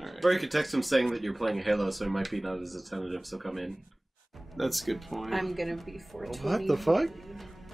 Alright. Or you could text him saying that you're playing Halo, so he might be not as attentive, so come in. That's a good point. I'm gonna be 420. What the fuck?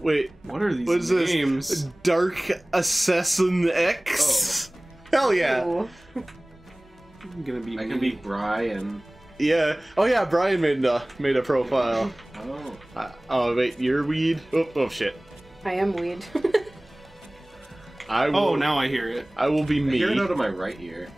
Wait, What are these what is names? this? Dark Assassin X? Oh. Hell yeah. Ooh. I'm gonna be I can be Brian. Yeah. Oh yeah, Brian made a made a profile. Oh. Uh, oh wait, you're weed. Oh, oh shit. I am weed. I will, Oh, now I hear it. I will be I me. hear it out of my right ear.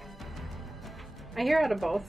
I hear out of both.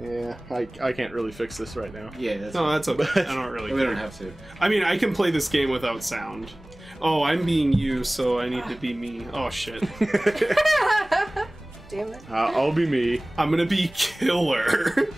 Yeah, I, I can't really fix this right now. Yeah, that's No, that's okay. I don't really. we don't care. have to. I mean, I can play this game without sound. Oh, I'm being you, so I need to be me. Oh shit. Damn it. Uh, I'll be me. I'm gonna be killer.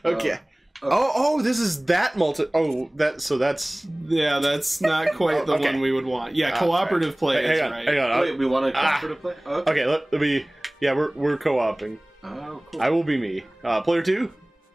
okay. Uh, oh, oh, this is that multi. Oh, that. So that's. yeah, that's not quite the Okay. one we would want. Yeah, Ah, cooperative play Hey, is hang on, right. hang on. I'll- Wait, we want to Ah. play? Oh, okay. Okay, let, let me. Yeah, we're we're co-oping. Oh, cool. I will be me. Uh, player two.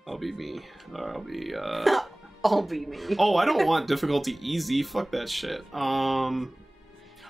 I'll be me. Or I'll be. uh... I'll be me. Oh, I don't want difficulty easy. Fuck that shit. Um.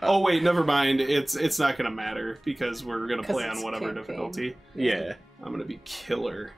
Oh wait, never mind. It's it's not gonna matter because we're gonna play on whatever campaign. difficulty. Yeah. I'm gonna be killer.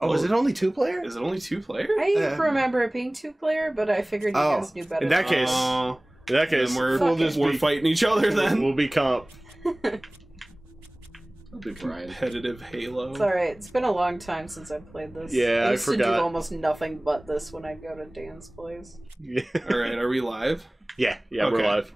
Oh, is it only two player? Is it only two player? I Uh, remember it being two player, but I figured you Oh, guys knew better. in that case- Uh, In that case, then we're we'll just we're be fighting each other then. We'll be comp. I'll be Brian. Competitive Halo. It's alright. It's been a long time since I played this. Yeah, I I used to forgot. do almost nothing but this when I go to Dan's place. Yeah. All right, are we live? Yeah. Yeah. We're Okay. live.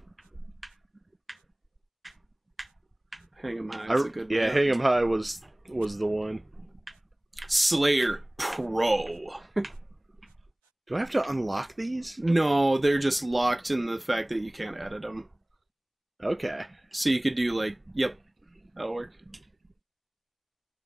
Hang 'em high. I, is a good yeah. map. Hang 'em high was was the one. Slayer Pro. Do I have to unlock these? No, they're just locked in the fact that you can't edit them. Okay. So you could do like, yep, that'll work.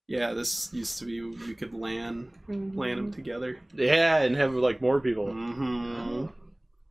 Yeah, this used to be you could LAN LAN them together. Yeah, and have like more people. Mm-hmm.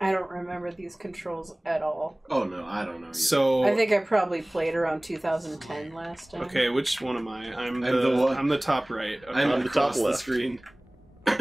I don't remember these controls at all. Oh no, I don't know. Either. So I think I probably played around 2010 last time. okay, which one am I? I'm the, I'm the one- I'm the top right. Okay. I'm on the across top the left. screen. All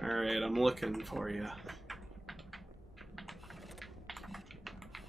right, I'm looking for you.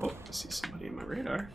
Oh, I see somebody in my radar.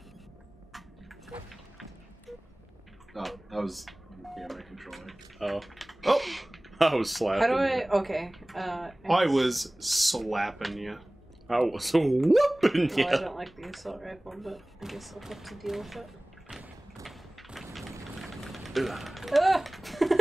Oh, that was yeah, my controller. Oh. Oh, I was slapping. How do you. I? Okay. Uh, I was slapping you. I was whooping Well, I don't like the assault rifle, but I guess I'll have to deal with it. Ah!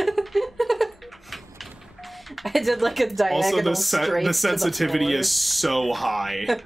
I did like a diagonal Also, the se- straight the to sensitivity floor. is so high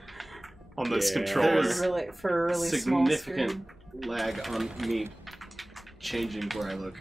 on this Yeah. controller. for a really for a really Significant screen. lag on me changing where I look.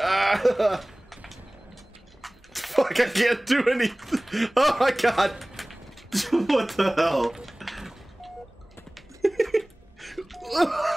Ah. Fuck! I can't do anything. Oh my god. what the hell?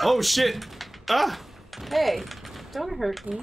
Oh shit! Ah! Hey, don't hurt me.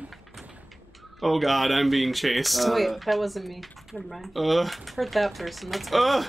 Oh god, I'm being chased. Uh, Wait, that wasn't me. Never mind. Uh, Hurt that person. That's uh,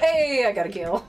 Hey, I got a kill.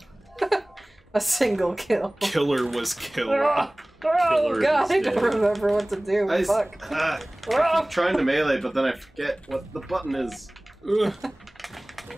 a single kill. killer was killed. Oh, god, is I don't remember what to do. I, s- Fuck. ah, I Ah. keep trying to melee, but then I forget what the button is. Ugh.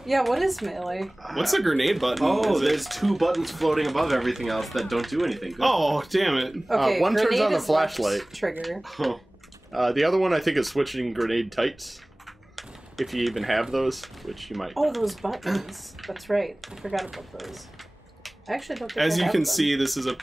Yeah, what is melee? What's a grenade button? Oh, Is it- there's two buttons floating above everything else that don't do anything. Good. Oh, damn it. Okay, one turns grenade on the is flashlight. Trigger. Oh. Uh, the other one I think is switching grenade tights. If you even have those, which you might. Oh, those buttons. That's right. I forgot about those. I actually don't think As I you have can them. see, this is a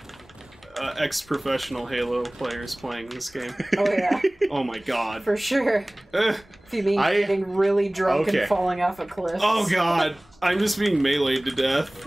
uh, ex-professional Halo players playing this game. Oh yeah, Oh my god. for sure. Ugh. If you mean I- getting really drunk Okay. and falling off a cliff. Oh god. I'm just being meleeed to death.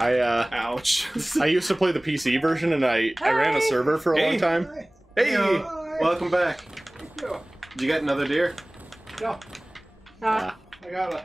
I uh, Ouch. I used to play the PC version, and I I ran a server for a Hey. long time. Hey. Welcome back. Did you get another deer? No, Ah. I got a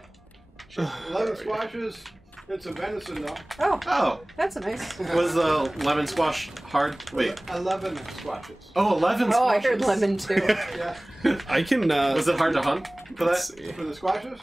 11 squashes and a venison though. Oh, Oh, that's a nice. was the lemon squash hard? Wait. 11 squashes. Oh, 11 Oh, I squashes. heard lemon too. Yeah. I can uh Was it hard to hunt for let's that? see. For the squashes?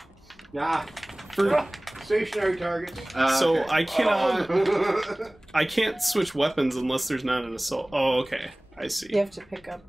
Nah. For, Stationary targets. Uh, so okay. I cannot Oh. I can't switch weapons unless there's not an assault. Oh, okay. I see. You have to pick up.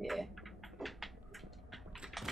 Yeah.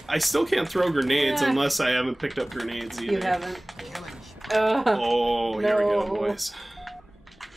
I still can't throw grenades Eh. unless I haven't picked up grenades either. You haven't. Uh, Oh, here we go, boys.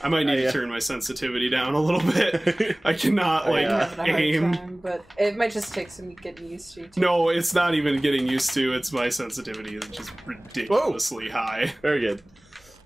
I might need I, uh, to turn my sensitivity down a little bit. I cannot I, like having a hard aim. time, but it might just take some getting used to. Too. No, it's not even getting used to. It's my sensitivity is just ridiculously high. Very good.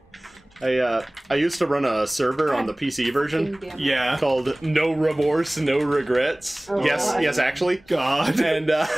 I uh, I used to run a server on the PC version Fucking damn it. Yeah. called No Remorse, No Regrets. Oh, yes, God. yes, actually. God. And uh,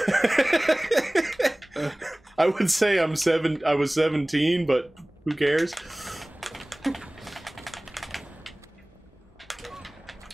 I would say I'm seven. I was seventeen, but who cares?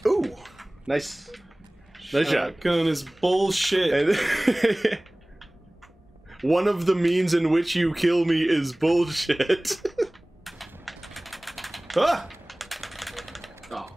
Ooh, nice, nice shot. Shotgun is bullshit. One of the means in which you kill me is bullshit. ah! Oh.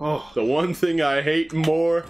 Oh. the one thing I hate more.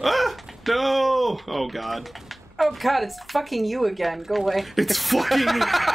Ah! No! Oh god. Oh god, it's fucking you again. Go away. It's fucking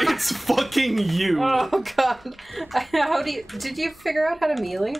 it's fucking you. Oh god. How do you did you figure out how to melee?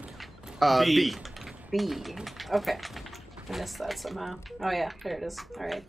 Uh, B. B. B. Okay. I missed that somehow. Oh yeah, there it is. Alright.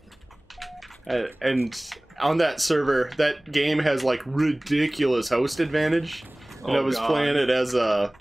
Uh, and on that server, that game has like ridiculous host advantage. And I Oh, was God. playing it as a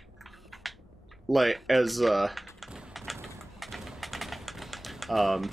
like as a um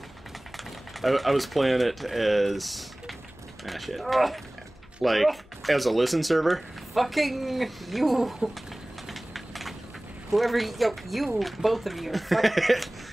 I, I was playing it as ah shit like as a listen server. fucking you. Whoever you, yo, you, both of you. Fuck,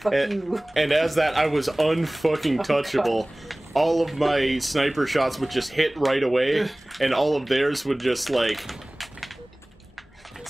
fuck and, you. and as that, I was unfucking Oh, touchable. all of my sniper shots would just hit right away, and all of theirs would just like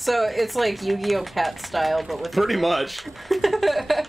So it's like Yu-Gi-Oh! Pet style, but with pretty much.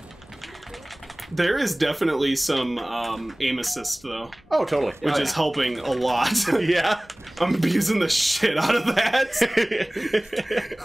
There is definitely some um, aim assist though, Oh, totally. which Oh, is yeah. helping a lot. yeah. I'm abusing the shit out of that.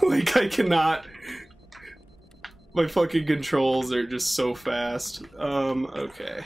like I cannot. My fucking controls are just so fast. Um. Okay.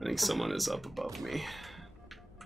I think someone is up above me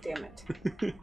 Damn it.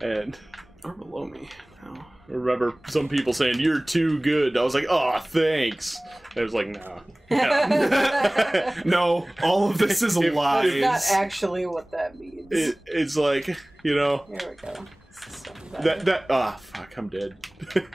and or below me. No. I remember some people saying you're too good. I was like, oh, thanks. And I was like, nah. no. No, all of this is If- lies. That's not actually what that means. it, it's like you know Here we go. This is something better. that that ah fuck I'm dead.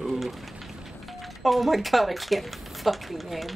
Ooh. Oh my god, I can't fucking aim.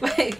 my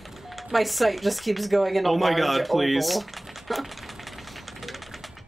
my sight just keeps going in a Oh my large God, please. oval.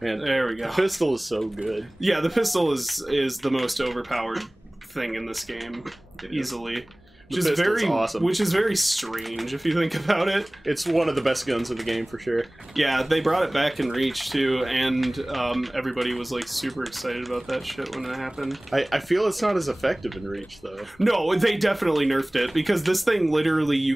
Man, There we go. pistol is so good. Yeah, the pistol is is the most overpowered thing in this game, It is. easily. The Which is very, awesome. which is very strange if you think about it. It's one of the best guns in the game for sure. Yeah, they brought it back in Reach too, and um, everybody was like super excited about that shit when it happened. I, I feel it's not as effective in Reach though. No, they definitely nerfed it because this thing literally you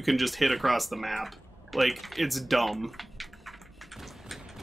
can just hit across the map. Like it's dumb.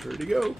Where'd he go?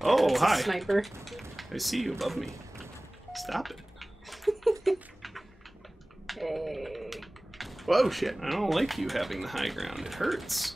Oh, That's hi! sniper. I see you above me. Stop it! Hey. Whoa, shit. I don't like you having the high ground. It hurts.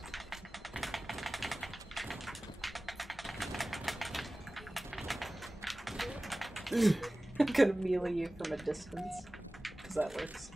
I'm gonna melee you from a distance. Because that works.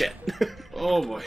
Shit. Oh boy,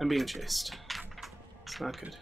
I'm being chased. It's not good.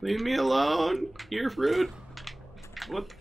Leave me alone. You're rude. What?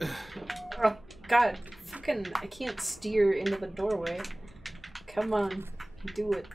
Oh, God. Fucking, I can't steer into the doorway. Come on. Do it.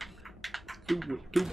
Do it, do it.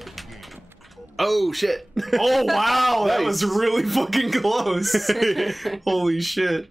Oh shit. Oh wow, that was really fucking close. Holy shit.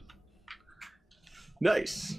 Nice.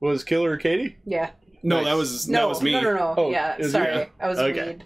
Was Killer Katie? Yeah. No, Nice. that was that No, was me. no, no, no. Oh, yeah, is it? sorry. I was Okay. weed.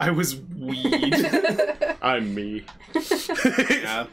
I was weed. I'm me. yeah.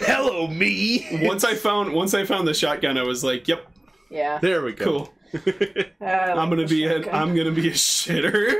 Hello, me. Once I found once I found the shotgun, I was like, "Yep, yeah. There we go. cool. I like I'm gonna be a shotgun. I'm gonna be a shitter."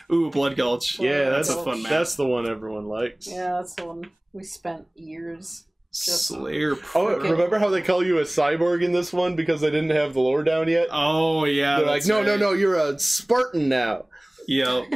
Ooh, Blood Gulch. yeah, that's That's a fun map. That's the one everyone likes. Yeah, that's the one we spent years. Slayer. Oh, Pro. Okay. remember how they call you a cyborg in this one because they didn't have the lore down yet? Oh yeah. They're like, that's no, no, no, you're a Spartan now. Yep.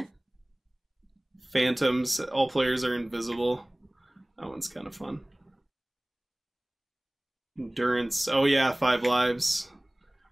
Phantoms. All players are invisible. That one's kind of fun. Endurance. Oh yeah, five lives.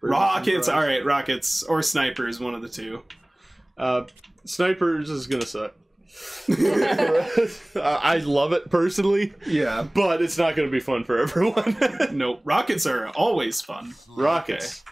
Rockets. All right, rockets or snipers. One of the two. Uh, snipers is gonna suck. I I love it personally, Yeah. but it's not gonna be fun for everyone. No, rockets are always fun. Rockets,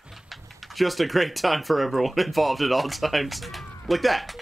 just a great time for everyone involved at all times. Like that.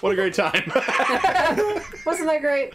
What a great time! Wasn't that great?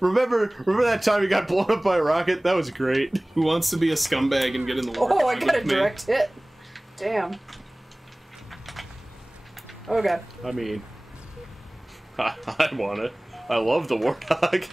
remember, remember that time you got blown up by a rocket? That was great. Who wants to be a scumbag and get in the war? Oh, I got a direct hit. Damn. Oh god. I mean, I, I want it. I love the warthog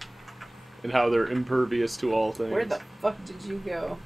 and how they're impervious to all things. Where the fuck did you go?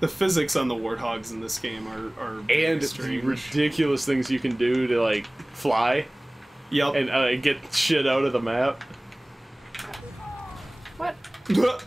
The physics on the warthogs in this game are are very and the ridiculous things you can do to like fly Yep. and uh, get shit out of the map. What?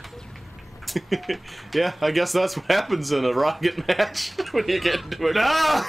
yeah, I guess that's what happens in a rocket match when you get into it. Ah!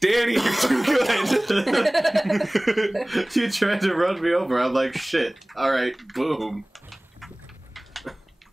Danny, you're too good. you tried to run me over. I'm like, shit. All right, boom.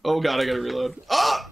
Oh god, I gotta reload. Ah!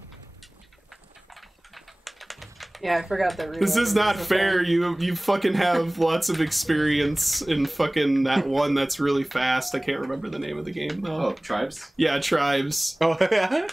Yeah, I forgot that. This is not was fair. thing. You you fucking have lots of experience in fucking that one that's really fast. I can't remember the name of the game though. Oh, tribes. Yeah, tribes. Oh yeah,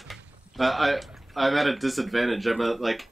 Uh, I I'm at a disadvantage. I'm at like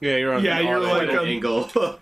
yeah, you're on. Yeah, the you're auto. like an um, angle.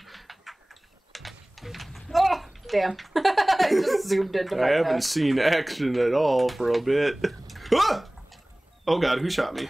Oh, damn! I just zoomed into my I haven't nose. seen action at all for a bit. Ah! Oh god, who shot me?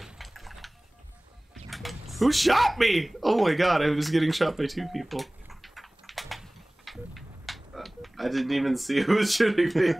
Who shot me? Oh my god, I was getting shot by two people. I didn't even see who was shooting me.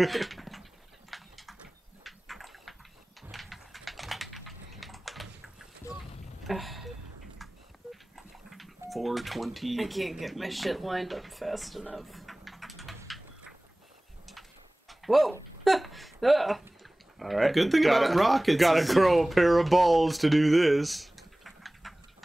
420. I can't get my shit lined up fast enough. Whoa! Ugh. Ah. All right. Good thing gotta, about rockets. Gotta grow a pair of balls to do this.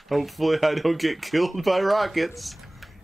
Hopefully, I don't get killed by rockets.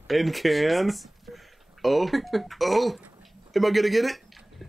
And can. Oh, oh, am I gonna get it?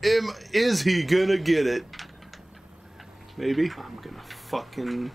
Am is he gonna get it? Maybe. I'm gonna fucking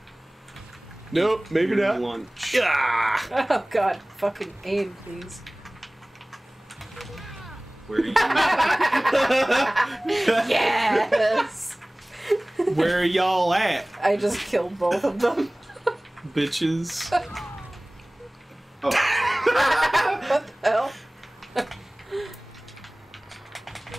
Nope. Maybe your not. lunch. Ah! Oh god, fucking aim, please. Where are you? Yes! Where are y'all at, I just killed both of them. bitches? Oh, what the hell?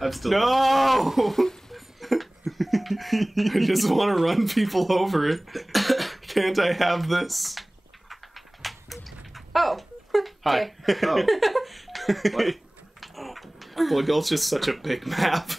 I'm still. No! I just want to run people over. Can't I have this? Oh. Hi. Okay. Oh, Well, Gulch's just such a big map.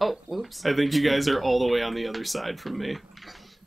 Oh, whoops. I think you guys are all the way on the other side from me.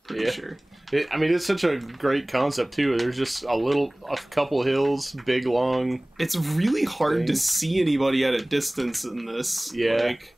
Pretty Yeah. sure. It, I mean, it's such a great concept too. There's just a little, a couple hills, big, long. It's really hard to see anybody at a distance in this. Yeah. Like,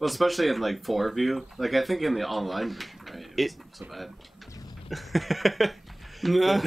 well, especially in like four view. Like I think in the online version, right? It, It- wasn't so bad. nah.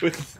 With,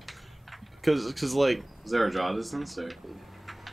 because, because like, Is there a draw distance or?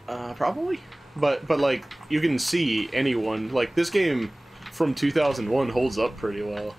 uh, probably. But, but like, you can see anyone. Like this game from 2001 holds up pretty well.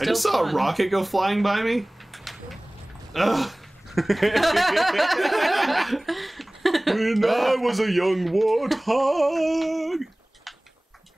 I just saw a rocket go flying by me. Ugh. when I was a young warthog.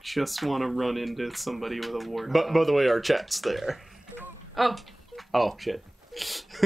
Just want to run into somebody with a war. But by the way, our chat's there. Oh. Oh shit.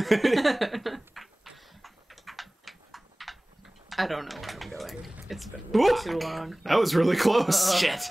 I don't know where I'm going. It's been Ooh. way too long. that was really close. Uh, Shit.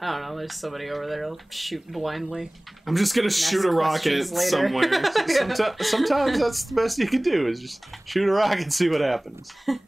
I don't know. There's somebody over there. I'll shoot blindly. I'm just gonna shoot a rocket questions later. somewhere. Someti- sometimes that's the best you can do is just shoot a rocket and see what happens.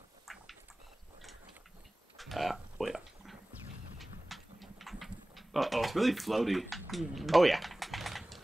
Ah, well, yeah. It's floaty. Oh yeah,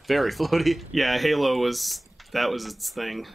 very floaty, Yeah, Halo was that was its thing.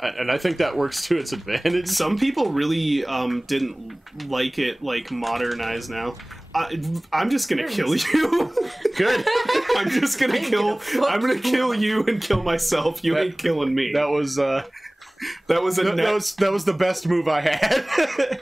And I think that works to its advantage. Some people really um, didn't like it like modernized now. I, I'm just gonna kill you. Good. I'm just gonna ain't kill. gonna I'm gonna kill you and kill myself. You That- ain't killing me. That was uh, That was a That, net. that was that was the best move I had.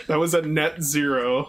That was a net zero.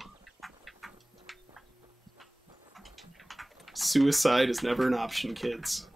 Suicide is never an option, kids.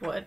What?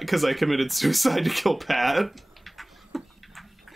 Because I committed suicide to kill Pat.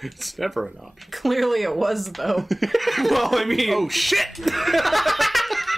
it's never an option. Clearly it was though. Well, I mean, Oh shit!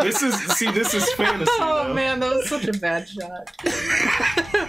this is see, this is fantasy. oh though. man, that was such a bad shot.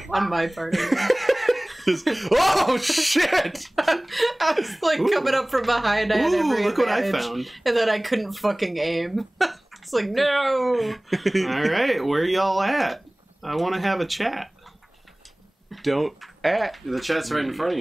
On my part. oh shit! I was like Ooh. coming up from behind. I had Ooh, every look what I advantage, found. And then I couldn't fucking aim. It's like no. All right, where y'all at? I want to have a chat. Don't at. The chat's right in front of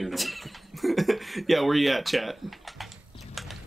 you. Yeah, where you at, chat?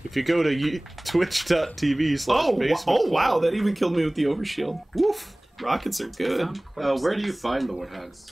If you go to ye- twitch.tv slash Oh, wa- oh wow, that even killed me with the overshield. Woof. Rockets are good. Uh, where do you find the warthogs?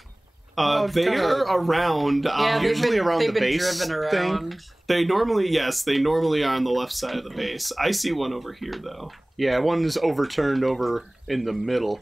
Uh, Oh, they kinda- are around. Um, Yeah, they've usually been, around they've the been base driven thing. They normally, yes, they normally are on the left side of the base. I see one over here though. Yeah, one is overturned over in the middle.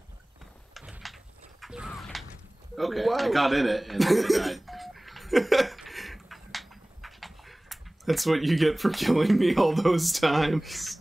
Okay, Wow. I got in it and then I died. That's what you get for killing me all those times.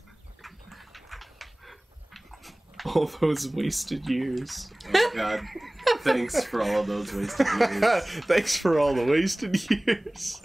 All those wasted years. Oh god. Thanks for all of those wasted years. Thanks for all the wasted years.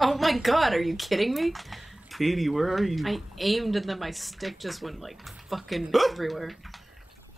Oh my god, are you kidding me? Katie, where are you? I aimed and then my stick just went like fucking Huh? everywhere.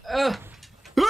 Ugh.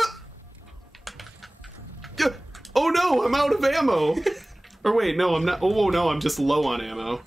Oh no, I'm out of ammo. or wait, no, I'm not. Oh, oh no, I'm just low on ammo.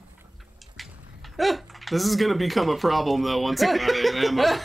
This is gonna become a problem though once I'm out of ammo.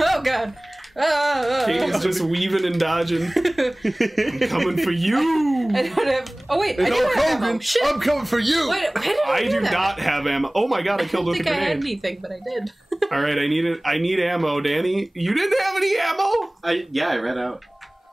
Oh god. Ah, ah, Katie's just weaving and dodging. I'm coming for you. I don't have. Oh wait, I do Hulk have ammo. Hogan, Shit. I'm coming for you. Wait, why did I, I do that? not have ammo. Oh my god, I I killed don't with a think I had anything, but I did. All right, I need it. I need ammo, Danny. You didn't have any ammo. I yeah, I ran out.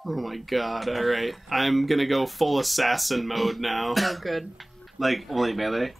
Oh my god. All right, I'm gonna go full assassin mode now. Oh good. Like only melee.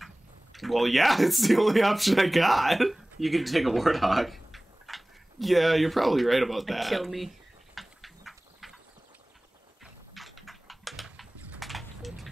well, yeah, it's the only option I got. You could take a warthog. Yeah, you're probably right about that. Kill me.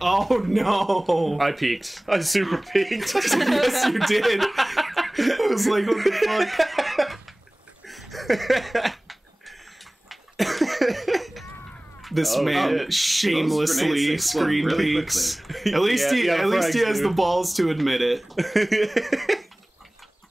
Oh no! I peeked. I super peeked. yes, you did. I was like, what the fuck? This Oh, man shit. shamelessly Those grenades explode screen really peeks. At least Yeah, he, yeah, at least he has do. the balls to admit it.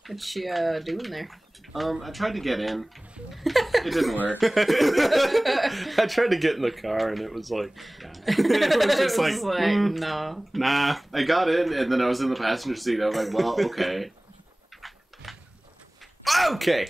What's she uh, doing there? Um, I tried to get in. It didn't work. I tried to get in the car and it was like, it was just like, mm, no. nah. I got in and then I was in the passenger seat. I was like, well, okay. okay.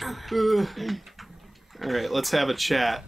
All right, let's have a chat.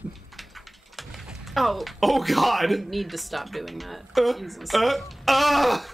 Oh, Oh you God! need to stop doing that. Uh, Jesus. uh, ah!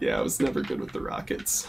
Yeah, I was never good with the rockets.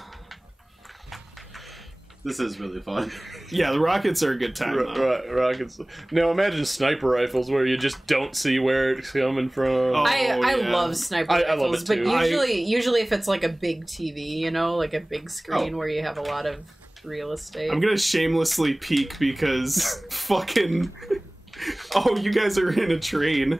This is really fun. Yeah, the rockets are a good time. Ro- ro- rockets. Now imagine sniper rifles where you just don't see where it's coming from. Oh, I, I love sniper I- I love rifles, it but too. I- usually usually if it's like a big TV, you know, like a big screen Oh. where you have a lot of real estate. I'm gonna shamelessly peek because fucking. Oh, you guys are in a train.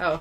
Oh.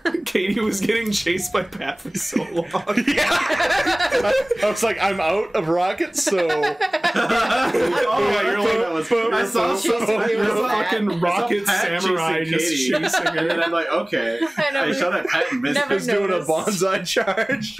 Katie was getting chased by Pat for so long. yeah. I, I was like, I'm out of rockets, so. oh, yeah, you're like, that was. boom, I saw boom, some. boom, I boom, saw- boom. fucking I saw rocket samurai chasing just Katie. chasing And then. I'm like, okay. I I never- shot at Pat and missed never him. Just doing a noticed. banzai charge.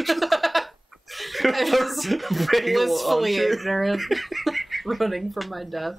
I was Big blissfully ignorant, running from my death.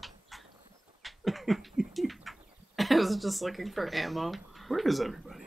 I was just looking for ammo. Where is everybody?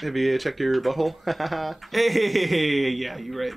Have you checked your butthole? Hey, yeah, you're right.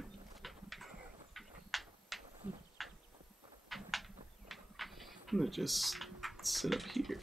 I'm gonna just sit up here.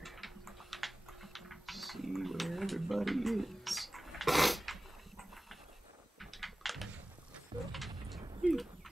See where everybody is.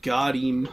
Got him.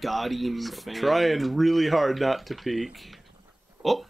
Got him, fam. Trying really hard not to peek. Oh,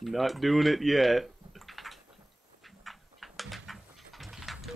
Not doing it yet.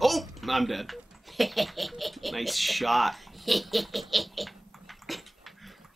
oh, I'm dead. nice shot.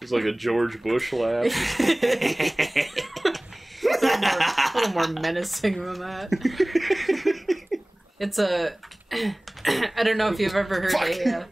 It's like a George Bush laugh. little, more, a little more menacing than that. It's a. I don't know if you've ever heard a, uh,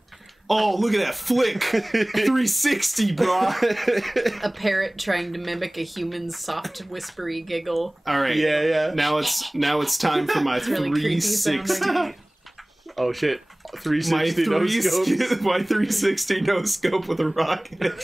Oh, look at that flick! 360, bro. a parrot trying to mimic a human's soft, whispery giggle. All right. yeah, yeah. Now it's now it's time for my really 360. Sounding. Oh shit. My 360 no three scopes. my 360 no scope with a rocket.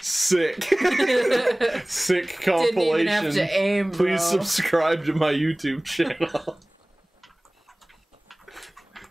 Sick. Sick Didn't even have compilation. to aim, bro. Please subscribe to my YouTube channel.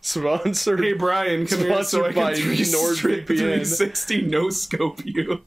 Sponsored. Hey Brian, come here so I Sponsored can by 360 360 no scope you.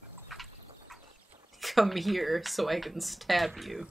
Come here so I can stab you.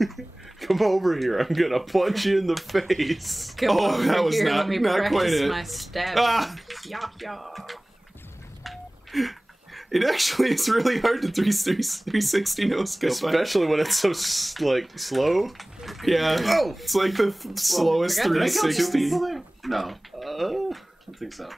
Come over here. I'm gonna punch you in the face. Come Oh, over that was here, not- let me not practice quite it. my stabbing. Ah! Yeah, yeah. It actually is really hard to 360 360 no scope. I- Especially when it's so like slow. yeah. Oh. It's like the th- slowest I got Did I kill two 360. No, Uh, I don't think so.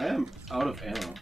I am out of ammo.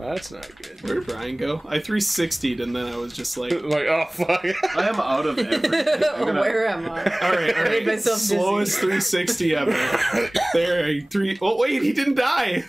That's not good. Where did Brian go? I 360'd and then I was just like, like, oh fuck. I am out of everything. I'm gonna, Where am I? all right, all I made right, myself dizzy. slowest 360 ever. there, I three. Oh wait, he didn't die.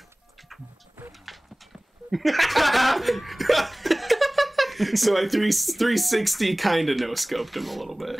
so I three 360 kind of no scoped him a little bit.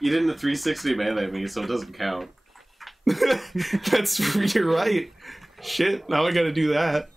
You didn't 360 melee me, so it doesn't count. That's you're right. Shit, now I gotta do that.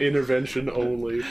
Intervention only.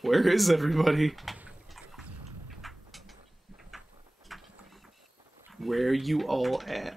Where is everybody? Where are you all at?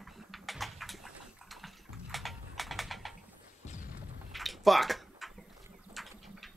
Fuck.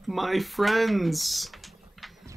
My friends,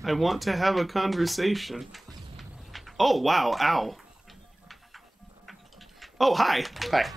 I want to have a conversation. Oh, wow, ow. Oh, hi. Hi.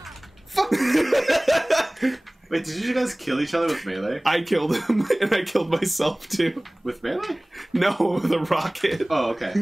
Wait, did you guys kill each other with melee? I killed him, and I killed myself too. With melee? No, with a rocket. Oh, okay.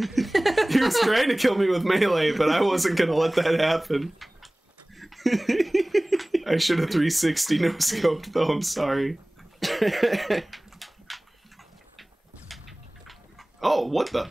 He was trying to kill me with melee, but I wasn't gonna let that happen. I should have 360 no scoped though, I'm sorry. Oh, what the?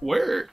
Where?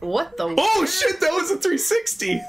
What the? Oh shit, that was a 360!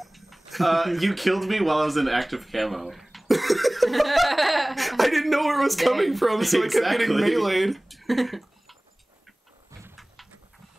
Uh, you killed me while I was in active camo. I didn't know where it was coming from, so I kept getting Exactly. meleeed.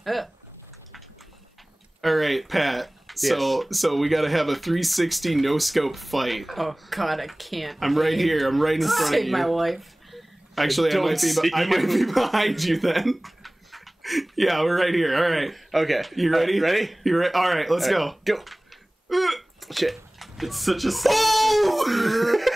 Uh, Alright, Pat. So so we gotta have a 360 no scope fight. oh god, I can't. I'm right here, I'm right in front of Save you. my life. Actually, I Don't might be see I might be behind you then. yeah, we're right here. All right, Okay. you ready? Alright, ready? You ready? All right, let's Go. go. Uh, Shit. It's such a. Oh!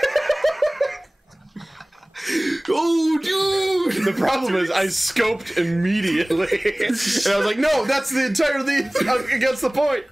oh, dude! The problem is I scoped immediately. and I was like, no, that's the entire thing against the point.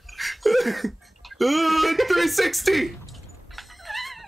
Uh, 360.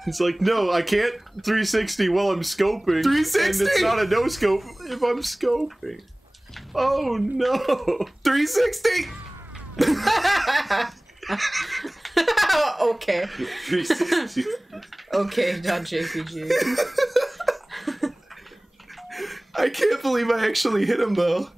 It's like, no, I can't 360 while I'm scoping. 360? And it's not a no scope if I'm scoping. Oh no. 360. Oh, okay. 360. Okay, dot JPG. I can't believe I actually hit him though.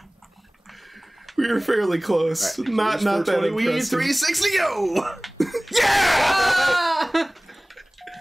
We were fairly close. not not that 420 weed, impressive. 360 yo. Ah!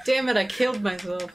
Damn it, I killed myself.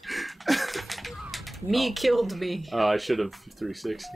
Me killed me. Uh, I should have 360.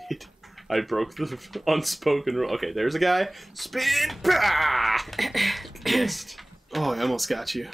I broke the unspoken rule. Okay, there's a guy. Spin. Bah! Missed. Oh, I almost got you.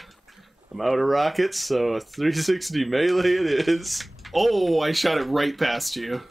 I'm out of rockets, so a 360 melee it is. Oh, I shot it right past you.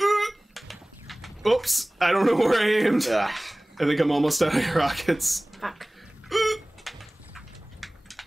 Uh, Oops, I don't know where I aimed. Ah. I think I'm almost out of rockets. Fuck.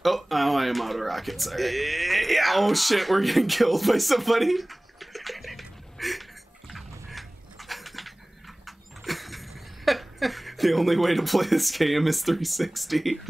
Oh, oh, I am out of rockets. All right. Yeah. Oh shit, we're getting killed by somebody. The only way to play this game is 360.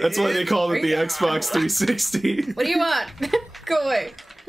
That's why they call it the Xbox 360. What do you want? Go away.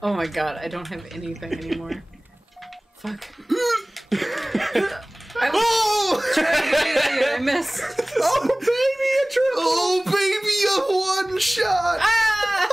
oh my god, I don't have anything anymore. Fuck. I oh! I missed. Oh baby, a triple. Oh baby, a one shot. Ah!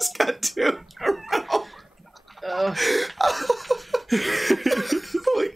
Just got two in a row. Oh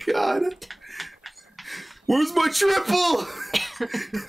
god. Where's my triple?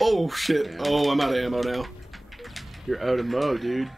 oh shit. Oh, I'm out of ammo now. You're out of mo, dude.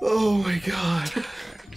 Oh my god.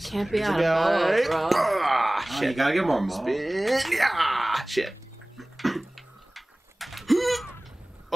Can't be out guy. of bro. Ah, Oh, you gotta get more mo. Yeah, shit.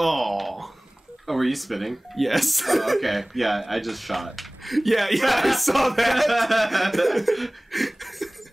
Oh. Oh, were you spinning? Yes. Oh, okay. Yeah, I just shot. yeah, yeah, I saw that.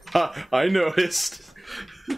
Ha, I noticed.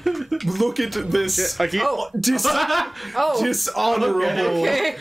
Look at this. I keep Oh, Dis- oh, dishonorable. okay.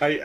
I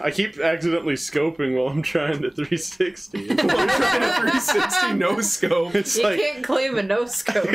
I keep accidentally scoping while I'm trying to 360. I'm trying to 360 no scope. It's You like can't claim a no scope.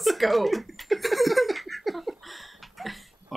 scope.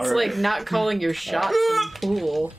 It's like not calling your shots in pool.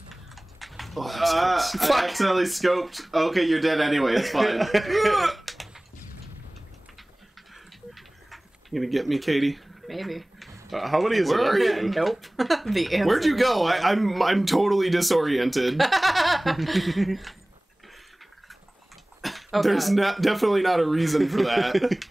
Oh, Uh, I accidentally scoped. Okay, you're dead anyway. It's fine. you gonna get me, Katie? Maybe. Uh, how many is Where it? are you? Nope. the answer. Where'd you go? I, I'm I'm totally disoriented. Oh, There's God. not definitely not a reason for that.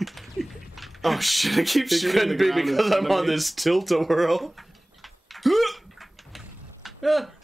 oh shit! I keep It shooting couldn't the be because I'm on me. this tilt a whirl.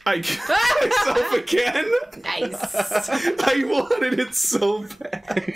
I killed myself again. Nice. I wanted it so bad.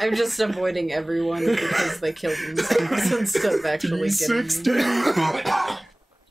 I'm just avoiding everyone because they killed themselves instead of actually getting me. 360.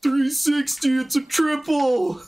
360. It's a triple.